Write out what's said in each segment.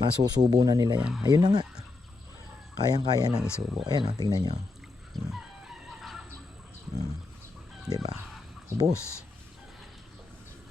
Masusubo na nila yan. Ayun na nga. Kayang-kaya nang isubo. Ayan o, tingnan nyo. Hmm. Hmm. Diba? Ubos.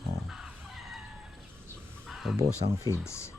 Oh. Ubos ang feeds.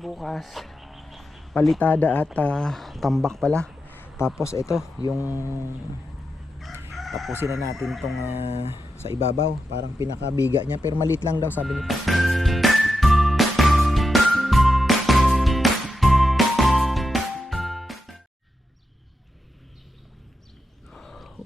Bukas, palitada at ah, tambak pala. Tapos ito, yung tapusin na natin tong ah, sa ibabaw. Parang pinakabiga niya pero maliit lang daw sabi nito.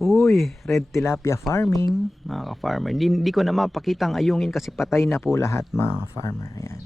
Uy, red tilapia farming, mga ka-farmer. Hindi, ko na mapakita ang ayungin kasi patay na po lahat, mga ka-farmer. Ayan.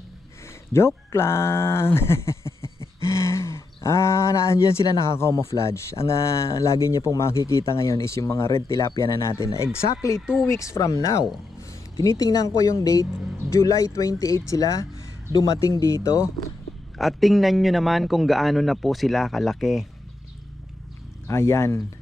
Joke lang. ah, naandyan sila naka-camouflage. Ang ah, lagi niyo pong makikita ngayon is yung mga red tilapia na natin na exactly 2 weeks from now. Tinitingnan ko yung date, July 28 sila dumating dito. At tingnan nyo naman kung gaano na po sila kalaki. Ayan.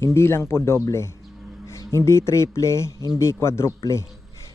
Hindi lang po doble. Hindi triple, hindi quadruple.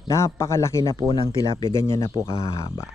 Napakalaki na po ng tilapia, ganyan na po kahaba.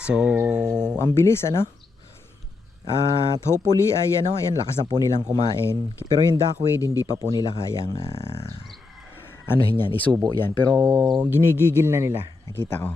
So, ang bilis ano? At hopefully ay ano, ayan lakas na po nilang kumain. Pero yung duckweed hindi pa po nila kayang ah, ano yan, isubo yan. Pero ginigigil na nila, nakita ko.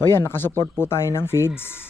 So ayan, nakasupport po tayo ng feeds.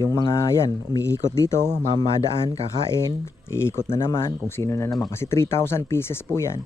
Yung mga yan, umiikot dito, mamadaan, kakain, iikot na naman kung sino na naman. Kasi 3,000 pieces po yan.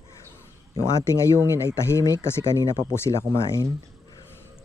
Yung ating ayungin ay tahimik kasi kanina pa po sila kumain.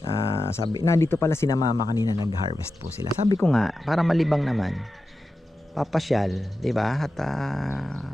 Ah, sabi, nandito pala si mama kanina nag-harvest po sila. Sabi ko nga, para malibang naman, papasyal, 'di ba? At ah,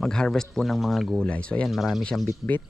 mag-harvest po ng mga gulay. So ayan, marami siyang bit-bit.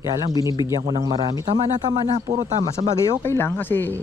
Kaya lang binibigyan ko ng marami. Tama na, tama na, puro tama. Sa bagay, okay lang kasi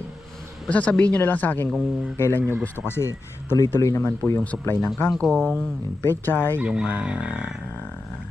basta sabihin nyo na lang sa akin kung kailan nyo gusto kasi tuloy-tuloy naman po yung supply ng kangkong, yung pechay, yung ah,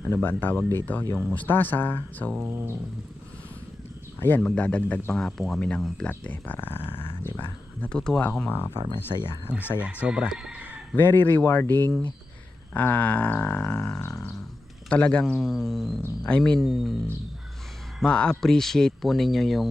ano ba ang tawag dito, yung mustasa. So ayan, magdadagdag pa nga po kami ng plat eh para, 'di ba? Natutuwa ako mga farmer, saya. Ang saya, sobra. Very rewarding. Ah, talagang I mean ma-appreciate po ninyo yung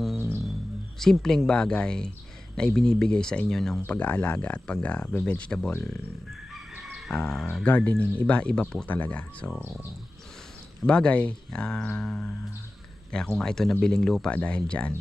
simpleng bagay na ibinibigay sa inyo ng pag-aalaga at pag-vegetable ah, gardening. Iba-iba po talaga. So, bagay, ah, kaya ko nga ito nabiling lupa dahil dyan.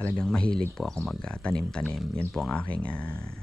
Talagang mahilig po ako magtanim-tanim. Yan po ang aking ah,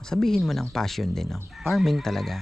sabihin mo ng passion din. No? Farming talaga.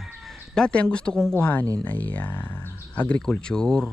Dati ang gusto kong kuhanin ay ah, agriculture.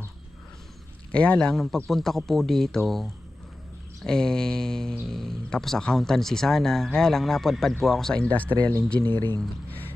Kaya lang, nung pagpunta ko po dito, eh, tapos accountancy sana. Kaya lang, napadpad po ako sa industrial engineering.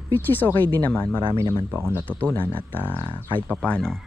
Which is okay din naman. Marami naman po ako natutunan at ah, kahit papano,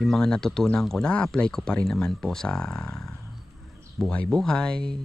yung mga natutunan ko, na-apply ko pa rin naman po sa buhay-buhay.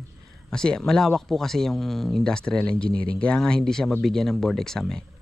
Kasi malawak po kasi yung industrial engineering. Kaya nga hindi siya mabigyan ng board exam eh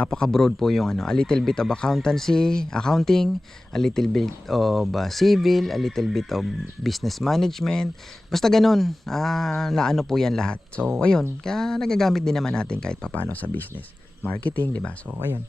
napaka-broad po yung ano, a little bit of accountancy, accounting, a little bit of uh, civil, a little bit of business management. Basta ganun, ah, na ano po yan lahat. So, ayun, kaya nagagamit din naman natin kahit papano sa business. Marketing, di ba? So, ayun.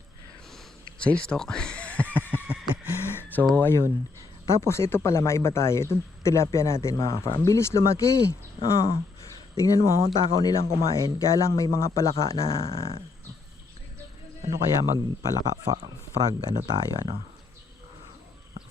Sales talk. so, ayun. Tapos, ito pala, maiba tayo. Itong tilapia natin, mga ka Ang bilis lumaki. Oh. Tingnan mo, takaw nilang kumain. Kaya lang may mga palaka na ano kaya magpalaka? Frog ano tayo ano?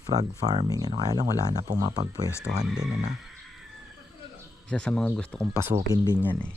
Frog farming ano? Kaya lang wala na pong mapagpwestuhan din ano? Isa sa mga gusto kong pasukin din yan eh.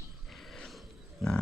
Na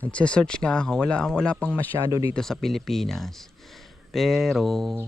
nagse-search nga ako. Wala wala pang masyado dito sa Pilipinas. Pero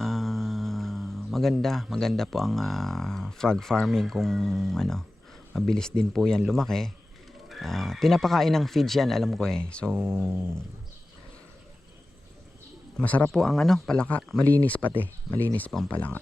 ah, maganda. Maganda po ang ah, frog farming kung ano mabilis din po yan lumaki Ah, pinapakain ng feeds yan, alam ko eh. So, masarap po ang ano, palaka. Malinis pati. Malinis po ang palaka.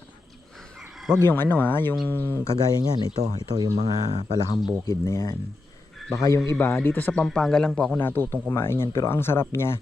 Huwag yung ano ha, yung kagaya niyan. Ito, ito yung mga palakang bukid na yan. Baka yung iba, dito sa Pampanga lang po ako natutong kumain yan. Pero ang sarap niya,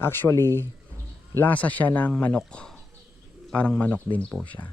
actually, lasa siya ng manok. Parang manok din po siya.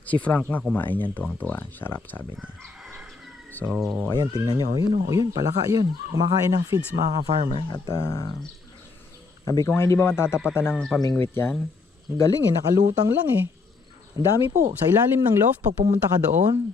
Si Frank nga kumain yan tuwang-tuwa. Sarap sabi niya. So, ayan, tingnan nyo. Oh, yun, oh, yun, palaka yun. Kumakain ng feeds mga ka-farmer. At, ah, sabi ko nga, hindi ba matatapatan ng pamingwit yan? Galing eh, nakalutang lang eh. Ang dami po. Sa ilalim ng loft, pag pumunta ka doon,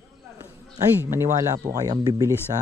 ay, maniwala po kayo, ang bibilis sa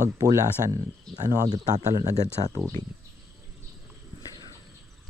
magpulasan. Ano, agad tatalon agad sa tubig.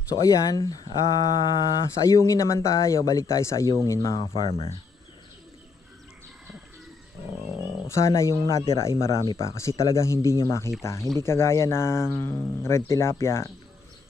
So ayan, ah, sa ayungin naman tayo, balik tayo sa ayungin mga farmer. Oh, sana yung natira ay marami pa kasi talagang hindi nyo makita. Hindi kagaya ng red tilapia,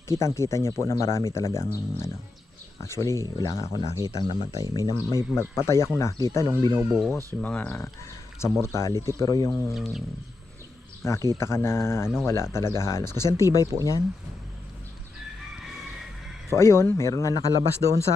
kitang-kita nyo po na marami talaga ang ano. Actually, wala nga ako nakitang namatay. May, may ma- patay akong nakita nung binubuhos yung mga sa mortality pero yung nakita ka na ano wala talaga halos kasi ang tibay po niyan So ayun, meron nga nakalabas doon sa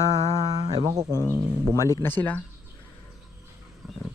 ewan ko kung bumalik na sila.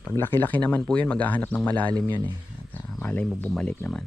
Pag laki-laki naman po yun, maghahanap ng malalim yun eh. At, ah, malay mo bumalik naman.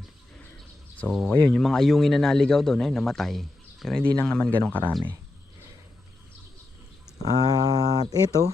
So ayun, yung mga ayungin na naligaw doon, ayun, namatay. Pero hindi nang naman ganun karami. At eto,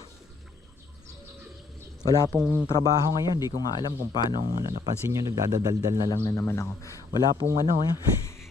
wala pong trabaho ngayon. Hindi ko nga alam kung paano, ano, napansin nyo, nagdadaldal na lang na naman ako. Wala pong ano, eh.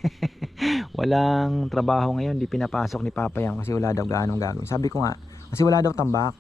walang trabaho ngayon, di pinapasok ni Papa kasi wala daw gaano gagawin. Sabi ko nga, kasi wala daw tambak.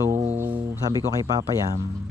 So, sabi ko kay Papa Yam,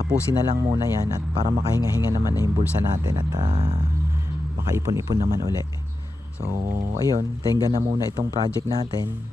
tapusin na lang muna yan at para makahinga-hinga naman na yung bulsa natin at ah, makaipon-ipon naman uli. So, ayun, tenga na muna itong project natin.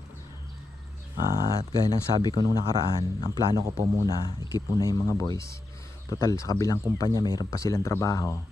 At gaya ng sabi ko nung nakaraan, ang plano ko po muna, ikip muna yung mga boys. Total, sa kabilang kumpanya, mayroon pa silang trabaho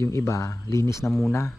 yung iba linis na muna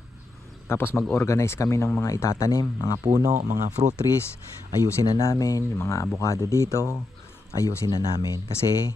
tapos mag-organize kami ng mga itatanim mga puno, mga fruit trees. Ayusin na namin mga avocado dito ayusin na namin. Kasi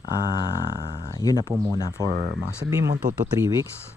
ah yun na po muna for mga sabihin mo 2 to 3 weeks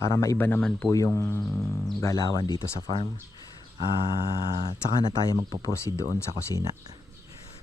para maiba naman po yung galawan dito sa farm. Ah tsaka na tayo magpo-proceed doon sa kusina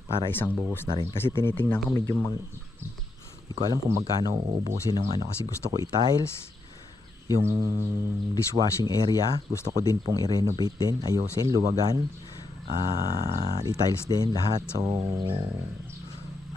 para isang buhos na rin. Kasi tinitingnan ko medyo mag hindi ko alam kung magkano uubusin ng ano kasi gusto ko i-tiles yung dishwashing area. Gusto ko din pong i-renovate din ayusin luwagan ah i-tiles din lahat. So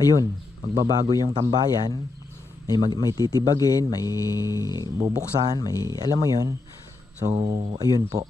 ayun magbabago yung tambayan. May mag, may titibagin may bubuksan may alam mo yun? So ayun po.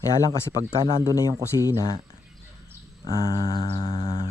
Kaya lang kasi pagka nandun na yung kusina ah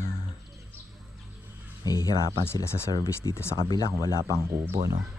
may hirapan sila sa service dito sa kabila kung wala pang kubo no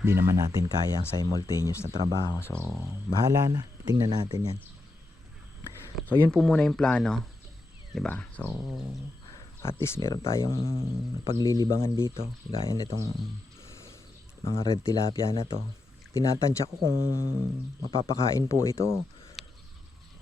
hindi naman natin kaya ang simultaneous na trabaho. So bahala na. Tingnan natin yan. So yun po muna yung plano. Ba so at least meron tayong paglilibangan dito. Gaya nitong mga red tilapia na to. Tinatansya ko kung mapapakain po ito.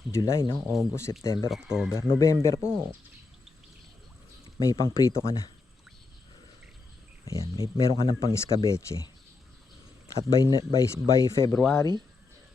July no? August September October. November po. May pang prito ka na. Ayan. May meron ka ng pang escabeche at by, by, by February,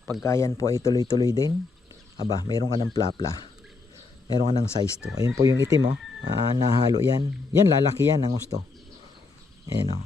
pagka yan po ay tuloy-tuloy din, aba, meron ka ng plapla. Meron ka ng size 2. Ayun po yung itim, oh. Ah, nahalo yan. Yan, lalaki yan ang gusto. Ayan, oh.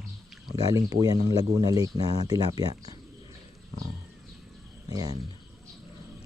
Galing po yan ng Laguna Lake na tilapia. Oh. Ayan.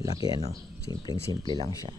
Laki, ano. Simpleng-simple lang siya.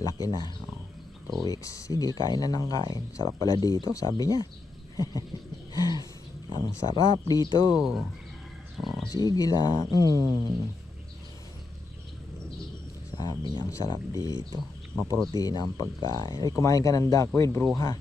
Laki na. Oh. 2 weeks. Sige, kain na ng kain. Sarap pala dito, sabi niya. ang sarap dito. Oh, sige lang. Mm. Sabi niya, ang sarap dito. Maprotina ang pagkain. Ay, kumain ka ng duckweed, bruha.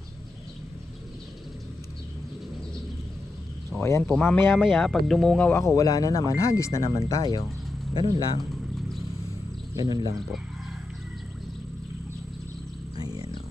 So, ayan po. Mamaya-maya, pag dumungaw ako, wala na naman. Hagis na naman tayo. Ganun lang. Ganun lang po. Ayan o.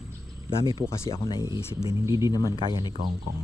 Dami po kasi ako naiisip din. Hindi din naman kaya ni Kong Kong.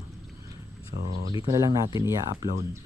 So, dito na lang natin i-upload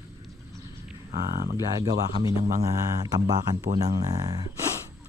uh, maglagawa kami ng mga tambakan po ng uh,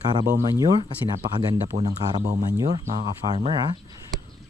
Carabao manure kasi napakaganda po ng Carabao manure mga ka-farmer ha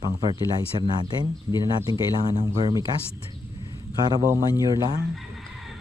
pang fertilizer natin. Hindi na natin kailangan ng vermicast. Carabao manure lang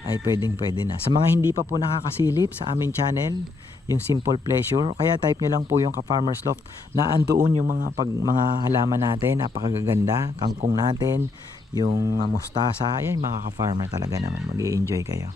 ay pwedeng pwede na. Sa mga hindi pa po nakakasilip sa aming channel yung simple pleasure kaya type nyo lang po yung ka-farmers loft na andoon yung mga pag, mga halaman natin napakaganda kangkong natin yung mustasa ayan mga ka-farmer talaga naman. Mag enjoy kayo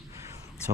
So,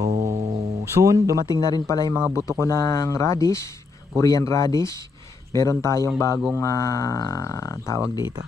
soon, dumating na rin pala yung mga buto ko ng radish, Korean radish. Meron tayong bagong uh, tawag dito.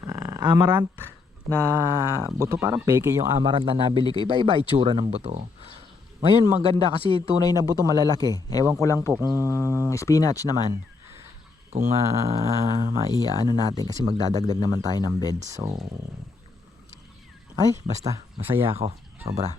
Uh, amaranth na buto. Parang peke yung amaranth na nabili ko. Iba-iba itsura ng buto. Ngayon maganda kasi tunay na buto malalaki. Ewan ko lang po kung spinach naman. kung uh, maiaano natin kasi magdadagdag naman tayo ng bed so ay basta masaya ako sobra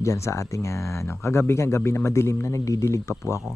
Diyan sa ating ano kagabi nga gabi na madilim na nagdidilig pa po ako.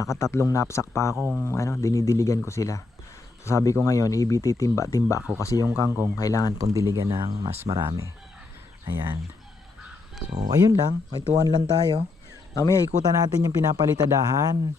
Nakatatlong knapsack pa akong ano dinidiligan ko sila. So sabi ko ngayon ibiti timba timba ko kasi yung kangkong kailangan pong diligan ng mas marami. Ayan. So ayun lang kwentuhan lang tayo. Mamaya ikutan natin yung pinapalitadahan.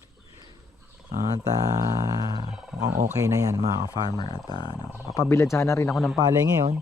At ah, mukhang okay na yan mga ka-farmer. At ah, ano, papabilad sana rin ako ng palay ngayon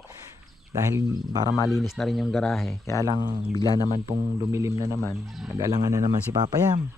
dahil para malinis na rin yung garahe. Kaya lang bigla naman pong lumilim na naman. Nag-alangan na naman si Papa Yam.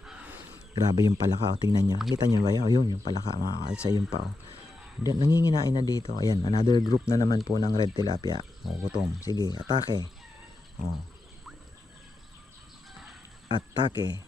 Grabe yung palaka o tingnan nyo. Kita nyo ba yun? O yun yung palaka mga kaisa yun pa o Hindi, nanginginain na dito. Ayan another group na naman po ng red tilapia. O gutom. Sige atake. O atake.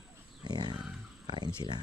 Ayan kain sila.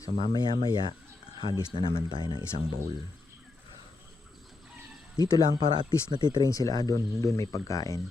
So mamaya maya hagis na naman tayo ng isang bowl dito lang para at least natitrain sila doon doon may pagkain.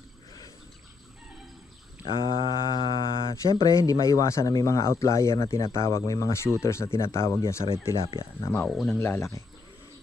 Ah syempre hindi maiwasan na may mga outlier na tinatawag may mga shooters na tinatawag yan sa red tilapia na mauunang lalaki.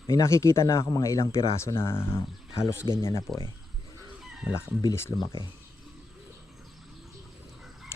May nakikita na ako mga ilang piraso na halos ganyan na po eh. Malak bilis lumaki.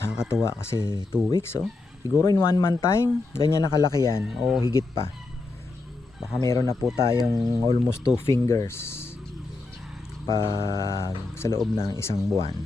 Nakakatuwa kasi 2 weeks oh. Siguro in 1 month time ganyan na kalaki yan o higit pa baka meron na po tayong almost 2 fingers pag sa loob ng isang buwan.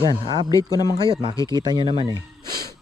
Yan update ko naman kayo at makikita nyo naman eh.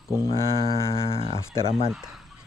Kung ah, after a month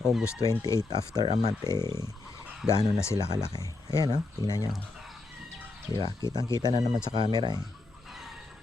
August 28 after a month eh gaano na sila kalaki. Ayan oh tingnan nyo. Diba? Kitang kita na naman sa camera eh.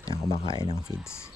Yan kumakain ng feeds.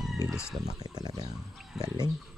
Ang bilis lumaki talaga. Galing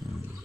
Hmm.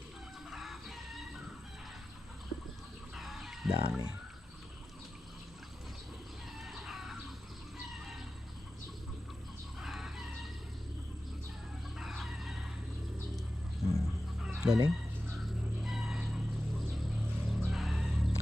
dami. Hmm. galing.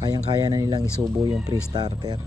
Kayang kaya na nilang isubo yung pre-starter.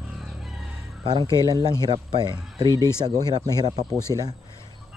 Parang kailan lang hirap pa eh. 3 days ago hirap na hirap pa po sila.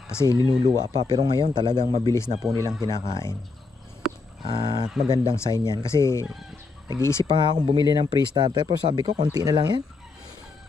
Kasi linuluwa pa. Pero ngayon talagang mabilis na po nilang kinakain at magandang sign yan. Kasi nag-iisip pa nga akong bumili ng pre-starter pero sabi ko konti na lang yan.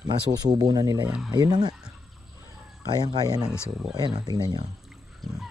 Masusubo na nila yan. Ayun na nga. Kayang kaya ng isubo. Ayan o tingnan nyo. Hmm.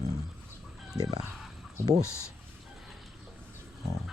Hmm. diba? Ubos. Oh.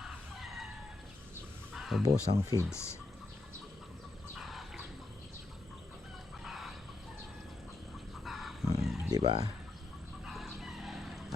ubos ang feeds. Hmm. diba?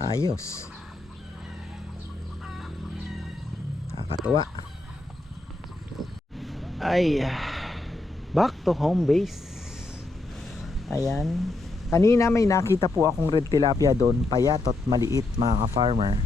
Ayos nakakatuwa. Ay back to home base. Ayan. Kanina may nakita po akong red tilapia doon payat at maliit mga ka-farmer.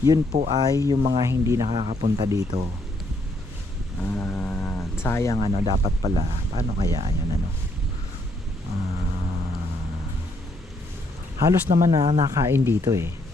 Yun po ay yung mga hindi nakakapunta dito. Ah, sayang ano dapat pala. Paano kaya yun ano? Ah, halos naman na nakain dito eh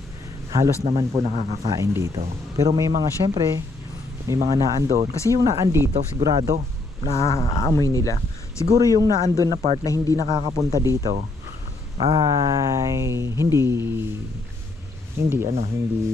halos naman po nakakakain dito. Pero may mga syempre may mga naan doon. Kasi yung naan dito sigurado naaamoy nila. Siguro yung naan doon na part na hindi nakakapunta dito ay hindi hindi ano hindi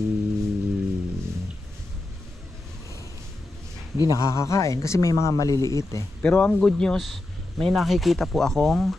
hindi nakakakain. Kasi may mga maliliit eh. Pero ang good news may nakikita po akong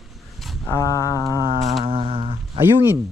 ah, ayungin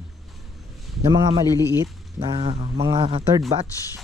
na mga maliliit na mga third batch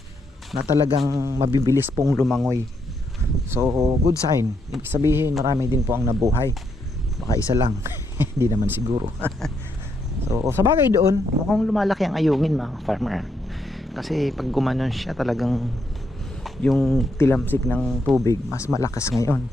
na talagang mabibilis pong lumangoy. So good sign. Ibig sabihin marami din po ang nabuhay. Baka isa lang. Hindi naman siguro. So sa bagay doon mukhang lumalaki ang ayungin mga farmer. Kasi pag gumanon siya talagang yung tilamsik ng tubig mas malakas ngayon.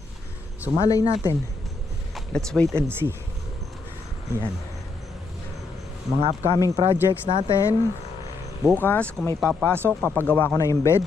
So malay natin. Let's wait and see. Ayan. Mga upcoming projects natin bukas kung may papasok papagawa ko na yung bed.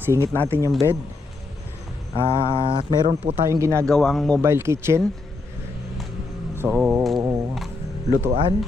Singit natin yung bed. Ah, at meron po tayong ginagawang mobile kitchen. So lutuan.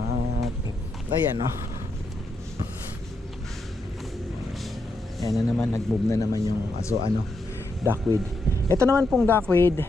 At ayan oh. Yan na naman nag-move na naman yung aso ano duckweed ito naman pong duckweed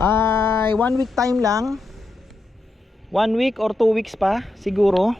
ay one week time lang. One week or two weeks pa siguro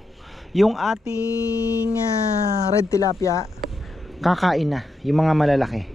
yung ating ah, red tilapia kakain na yung mga malalaki.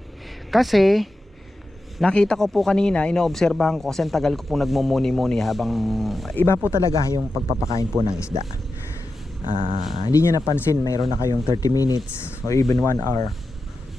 Kasi nakita ko po kanina inoobserbahan ko kasi tagal ko po nagmumuni-muni habang iba po talaga yung pagpapakain po ng isda. Ah, hindi nyo napansin mayroon na kayong 30 minutes or even 1 hour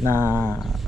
na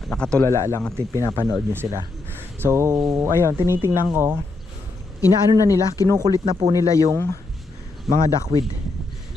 nakatulala lang at pinapanood nyo sila. So ayun tinitingnan ko inaano na nila kinukulit na po nila yung mga duckweed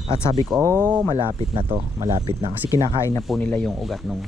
at sabi ko oh malapit na to malapit na. Kasi kinakain na po nila yung ugat ng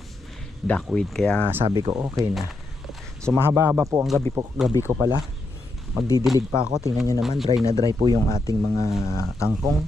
duckweed kaya sabi ko okay na. So mahaba-haba po ang gabi, po, gabi ko pala. Magdidilig pa ako. Tingnan nyo naman dry na dry po yung ating mga kangkong.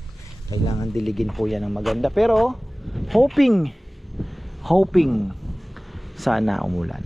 Kailangan diligin po yan ng maganda. Pero hoping hoping sana umulan.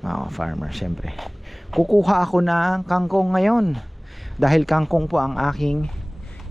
Mga farmer syempre. Kukuha ako ng kangkong ngayon. Dahil kangkong po ang aking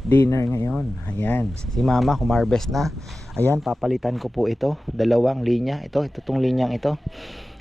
dinner ngayon. Ayan. Si mama humarbest na. Ayan papalitan ko po ito. Dalawang linya. Ito ito tong linyang ito.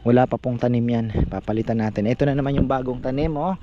Wala pa pong tanim yan. Papalitan natin. Ito na naman yung bagong tanim oh.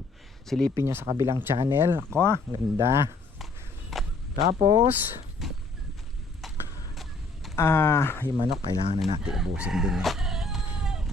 Silipin nyo sa kabilang channel. Ako ah, ganda. Tapos ah yung manok kailangan na natin ubusin din yan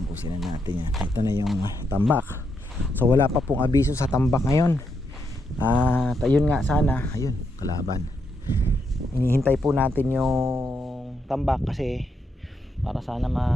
ubusin na natin yan. Ito na yung tambak. So wala pa pong abiso sa tambak ngayon at ayun nga sana. Ayun kalaban. Inihintay po natin yung tambak kasi para sana ma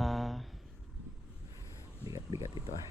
bigat bigat ito ah.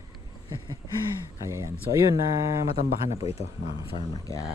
Kaya yan. So ayun na matambakan na po ito mga farmer. Kaya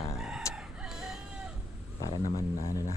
para naman ano na.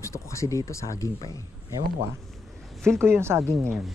Gusto ko kasi dito saging pa eh. Ewan ko ah. Feel ko yung saging ngayon.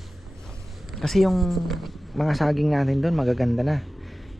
Kasi yung mga saging natin doon magaganda na.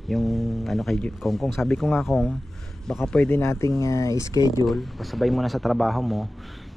Yung ano kay Ju- Kong Kong sabi ko nga Kong baka pwede nating ah, i-schedule. Pasabay mo na sa trabaho mo.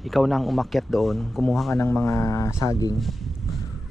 Ikaw na ang umakyat doon. Kumuha ka ng mga saging.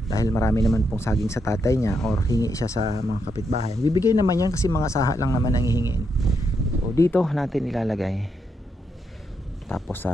Dahil marami naman pong saging sa tatay niya or hingi siya sa mga kapitbahay. Bibigay naman yan kasi mga saha lang naman ang hihingin. So dito natin ilalagay. Tapos sa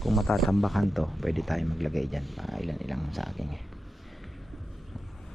kung matatambakan to pwede tayo maglagay dyan pa ilan ilang saging.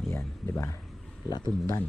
Ayan di ba? Latundan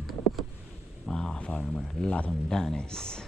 mga farmer latundanes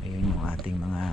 ayun yung ating mga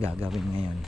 gagawin ngayon.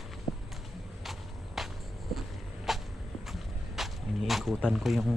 Iniikutan ko yung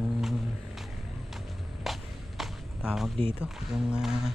tawag dito. Yung ah,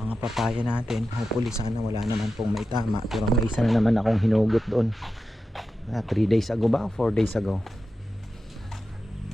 mga papaya natin. Hopefully sana wala naman pong may tama. Pero may isa na naman akong hinugot doon. 3 days ago ba? 4 days ago.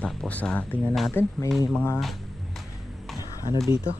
Tapos sa tingnan natin. May mga ano dito?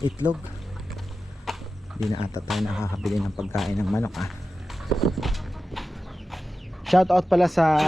Itlog. Hindi na ata tayo nakakabili ng pagkain ng manok ah. Shout out pala sa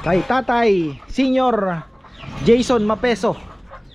kay tatay senior Jason Mapeso.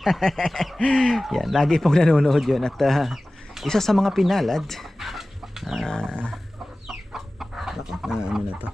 Yan lagi pong nanonood yun at ah, isa sa mga pinalad. Ah nako na ano na to?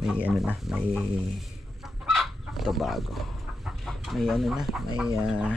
May ano na may ito bago may ano na may ah,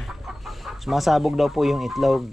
sumasabog daw po yung itlog.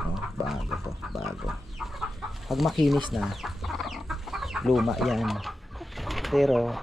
Oh, bago to bago. Pag makinis na luma yan. Pero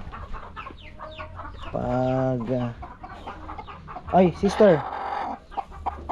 pag ah, ay sister.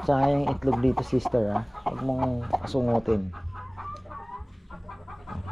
Sayang itlog dito sister ha huwag mong asungutin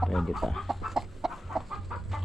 pwede pa.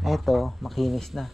Eto makinis na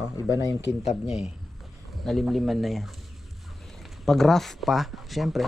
oh, iba na yung kintab niya eh. Nalimliman na yan. Pag rough pa syempre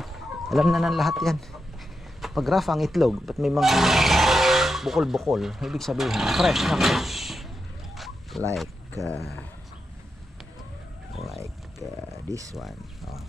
alam na ng lahat yan. Pag rough ang itlog ba't may mga bukol bukol ibig sabihin fresh na fresh. Like uh, like uh, this one. Oh.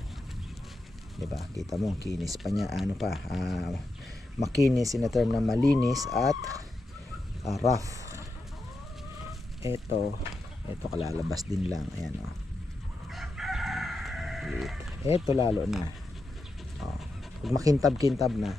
diba? Kita mo kinis pa niya. Ano pa? Ah, makinis in a term na malinis at ah, rough. Ito ito kalalabas din lang. Ayan oh. Liit. ito lalo na. Oh. pag makintab kintab na.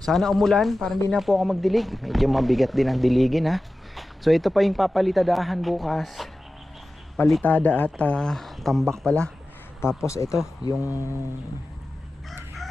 Sana umulan para hindi na po ako magdilig. Medyo mabigat din ang diligin ha? So ito pa yung papalitadahan bukas. Palitada at ah, tambak pala. Tapos ito yung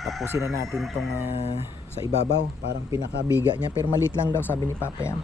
tapusin na natin tong ah, sa ibabaw. Parang pinakabiga niya pero maliit lang daw sabi ni Papa Yam.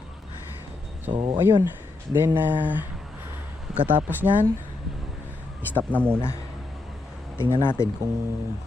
So ayun then uh, pagkatapos nyan stop na muna. Tingnan natin kung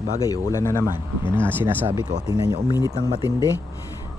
bagay uulan na naman. Yun nga sinasabi ko tingnan nyo uminit ng matindi.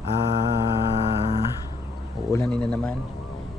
Ah uulanin na naman.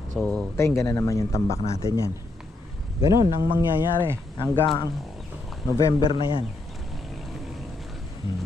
So tenga na naman yung tambak natin yan. Ganun ang mangyayari hanggang November na yan. Hmm.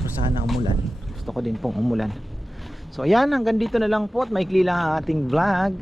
so sana umulan. Gusto ko din pong umulan so ayan hanggang dito na lang po at maikli lang ang ating vlog.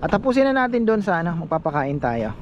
At tapusin na natin doon sa ano magpapakain tayo.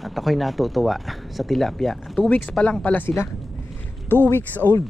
At ako'y natutuwa sa tilapia. 2 weeks pa lang pala sila. 2 weeks old.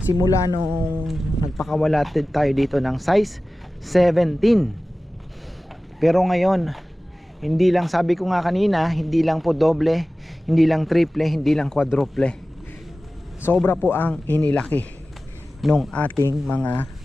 Simula nung nagpakawala tayo dito ng size 17 pero ngayon hindi lang sabi ko nga kanina hindi lang po doble hindi lang triple hindi lang quadruple. Sobra po ang inilaki nung ating mga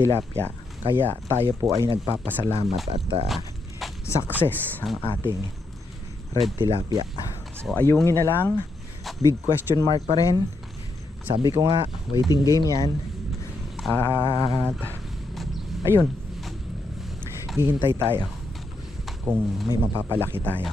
tilapia. Kaya tayo po ay nagpapasalamat at ah, success ang ating red tilapia. So ayungin na lang. Big question mark pa rin. Sabi ko nga waiting game yan. At ayun. Hihintay tayo kung may mapapalaki tayo.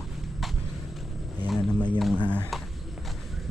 Ayan na naman yung ah,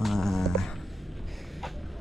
mga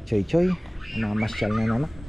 choy choy mga masyal na naman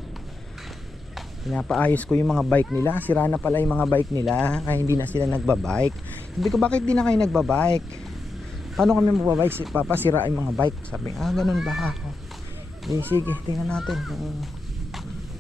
pinapaayos ko yung mga bike nila. Sira na pala yung mga bike nila kaya hindi na sila nagbabike. Sabi ko bakit di na kayo nagbabike? Paano kami magbabike? Si papa sira yung mga bike. Sabi ah ganun ba? Ako eh, sige tingnan natin kung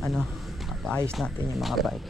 ano papaayos natin yung mga bike.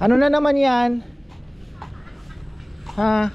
Ano na naman yan? Ha?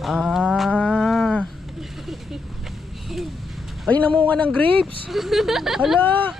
Ah ay namunga ng grapes. Hala.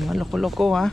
Mga loko-loko ha?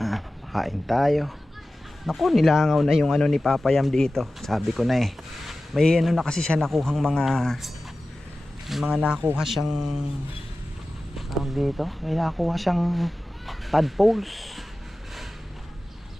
Ah kain tayo. Naku nilangaw na yung ano ni Papayam dito. Sabi ko na eh. May ano na kasi siya nakuhang mga mga nakuha siyang tawag dito? May nakuha siyang tadpoles.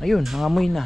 Ayun nangamoy na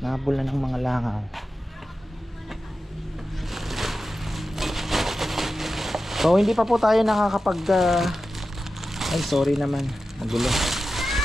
nabol na ng mga langaw. So hindi pa po tayo nakakapag ah, ay sorry naman. Magulo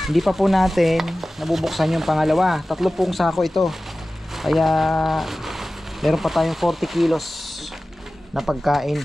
hindi pa po natin nabubuksan yung pangalawa. Tatlo pong sako ito. Kaya meron pa tayong 40 kilos na pagkain.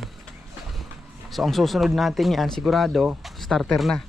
So ang susunod natin yan sigurado starter na.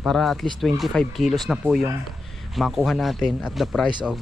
Para at least 25 kilos na po yung makuha natin at the price of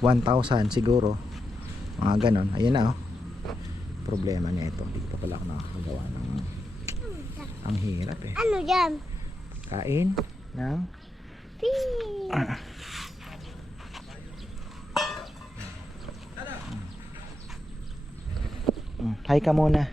1,000 siguro. Mga ganon. Ayan na oh. Problema na ito. Hindi pa pala ako nakakagawa ng ang hirap eh. Ano yan? kain ng Pee. Mm, hi ka muna.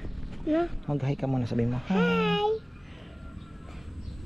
No? mag hi ka muna sabi mo hi. Hi.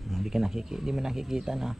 Mm, hindi ka nakikita hindi mo nakikita na.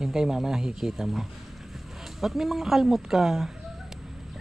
Yung kay mama nakikita mo ba't may mga kalmot ka?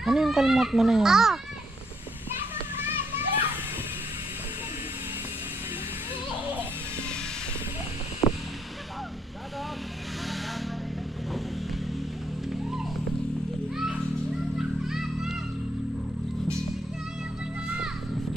Ano yung kalmot mo na yan Oh.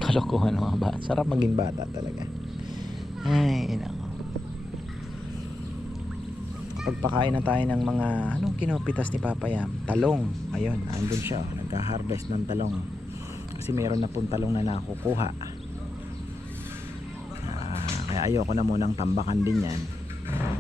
kalokohan mga bata. Sarap maging bata talaga pagpakain na tayo ng mga anong kinupitas ni Papa Yam. Talong. Ayun andun siya oh, nagka-harvest ng talong. Kasi meron na pong talong na nakukuha. Ah, kaya ayoko na munang tambakan din yan.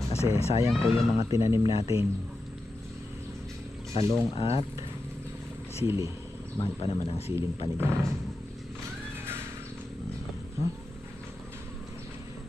Kasi sayang po yung mga tinanim natin. Talong at sili. Mahal pa naman ang siling panigang Hmm?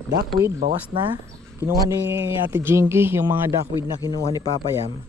Duckweed, bawas na. Kinuha ni Ate Jinky yung mga duckweed na kinuha ni Papa Yam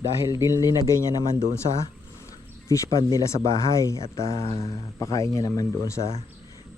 dahil din linagay niya naman doon sa fish pond nila sa bahay at ah, pakain niya naman doon sa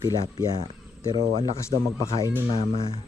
tilapia. Pero ang lakas daw magpakain ni Mama.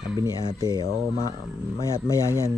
Sabi ni Ate, oh, ma maya't maya yan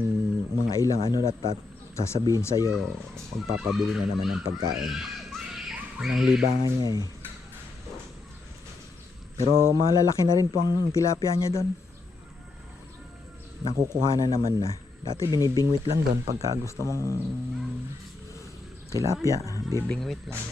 mga ilang ano at, at sasabihin sa'yo magpapabili na naman ng pagkain. Ang libangan niya eh. Pero malalaki na rin po ang tilapia niya doon. Nakukuha na naman na. Dati binibingwit lang doon pagka gusto mong tilapia. Bibingwit lang.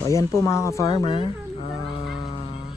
So ayan po mga ka-farmer. Ah,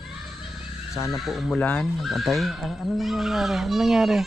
sana po umulan. Antay. Ano, ano nangyayari? Ano nangyari?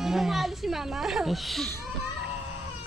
Ano si mama? Ish.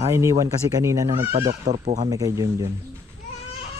Ah, iniwan kasi kanina na nagpa-doktor po kami kay Junjun.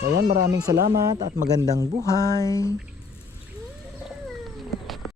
Ayan, maraming salamat at magandang buhay.